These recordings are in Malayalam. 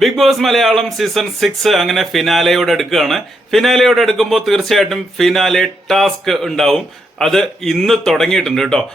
Bigg Boss Malayalam season six അങ്ങനെ ഫിനാലയോട് അടുക്കുകയാണ്. ഫിനാലയോട് അടുക്കുമ്പോൾ തീർച്ചയായിട്ടും ഫിനാലെ ടാസ്ക് ഉണ്ടാവും. അത് ഇന്ന് തുടങ്ങിയിട്ടുണ്ട് കേട്ടോ.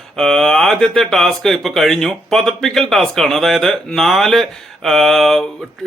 ആദ്യത്തെ ടാസ്ക് ഇപ്പൊ കഴിഞ്ഞു. പതപ്പിക്കൽ ടാസ്ക്കാണ്. അതായത് നാല്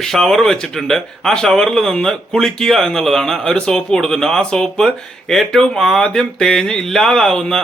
ഷവർ വെച്ചിട്ടുണ്ട്. ആ ഷവറിൽ നിന്ന് കുളിക്കുക എന്നുള്ളതാണ് ഒരു സോപ്പ് കൊടുത്തിട്ടുണ്ട്. ആ സോപ്പ് ഏറ്റവും ആദ്യം തേഞ്ഞ് ഇല്ലാതാവുന്ന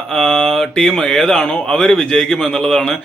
ടീം ഏതാണോ അവർ വിജയിക്കും എന്നുള്ളതാണ്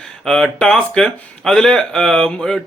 ടാസ്ക്. അതിൽ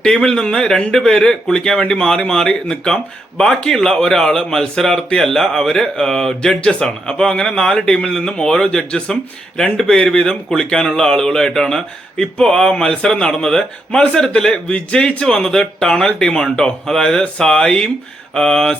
ടീമിൽ നിന്ന് രണ്ട് പേര് കുളിക്കാൻ വേണ്ടി മാറി മാറി നിൽക്കാം. ബാക്കിയുള്ള ഒരാൾ മത്സരാർത്ഥിയല്ല. അവർ ജഡ്ജസ് ആണ് അപ്പോൾ അങ്ങനെ നാല് ടീമിൽ നിന്നും ഓരോ ജഡ്ജസും രണ്ട് പേര് വീതം കുളിക്കാനുള്ള ആളുകളായിട്ടാണ് ഇപ്പോൾ ആ മത്സരം നടന്നത്. മത്സരത്തിൽ വിജയിച്ചു വന്നത് ടണൽ ടീമാണ് കേട്ടോ അതായത് സായിയും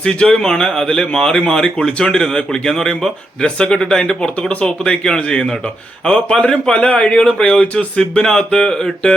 സിജോയുമാണ് അതിൽ മാറി മാറി കുളിച്ചുകൊണ്ടിരുന്നത് കുളിക്കുക എന്ന് പറയുമ്പോൾ ഡ്രസ്സൊക്കെ ഇട്ടിട്ട് അതിന്റെ പുറത്തു കൂടെ സോപ്പ് തേക്കുകയാണ് ചെയ്യുന്നത് കേട്ടോ. അപ്പോൾ പലരും പല ഐഡിയകളും പ്രയോഗിച്ചു. സിബിനകത്ത് ഇട്ട്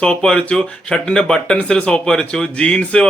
സോപ്പ് വരച്ചു ഷർട്ടിന്റെ ബട്ടൺസിൽ സോപ്പ് വരച്ചു ജീൻസ്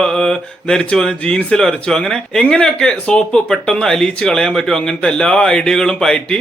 ധരിച്ചു വന്ന് ജീൻസിൽ വരച്ചു അങ്ങനെ എങ്ങനെയൊക്കെ സോപ്പ് പെട്ടെന്ന് അലിയിച്ച് കളയാൻ പറ്റും? അങ്ങനത്തെ എല്ലാ ഐഡിയകളും പയറ്റി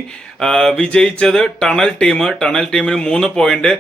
വിജയിച്ചത് ടണൽ ടീം. ടണൽ ടീമിന് മൂന്ന് പോയിന്റ്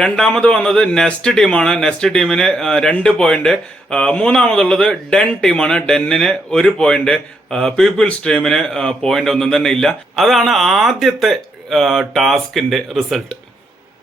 രണ്ടാമത് വന്നത് നെസ്റ്റ് ടീമാണ്. നെസ്റ്റ് ടീമിന് രണ്ട് പോയിന്റ് മൂന്നാമതുള്ളത് ഡെൻ ടീമാണ് ഡെന്നിന് ഒരു പോയിന്റ് പീപ്പിൾസ് ടീമിന് പോയിന്റ് ഒന്നും തന്നെ ഇല്ല. അതാണ് ആദ്യത്തെ ടാസ്കിന്റെ റിസൾട്ട്.